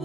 I,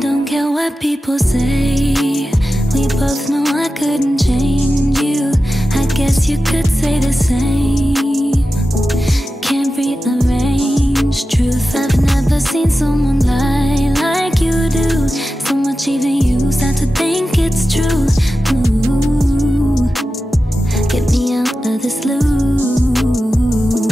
don't care what people say. We both know I couldn't change you. I guess you could say the same. Can't rearrange truth. I've never seen someone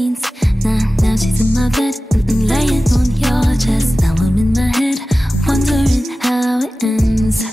scenes. Now, now she's in my bed, mm-mm, laying on your chest. Now I'm in my head, wondering how it ends.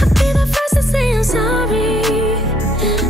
I'll be the first to say I'm sorry.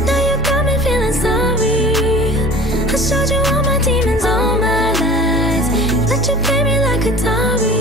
Now you got me feeling sorry. I showed you all my demons, all my lies. Let you play me like a Atari.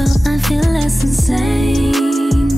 I feel less insane.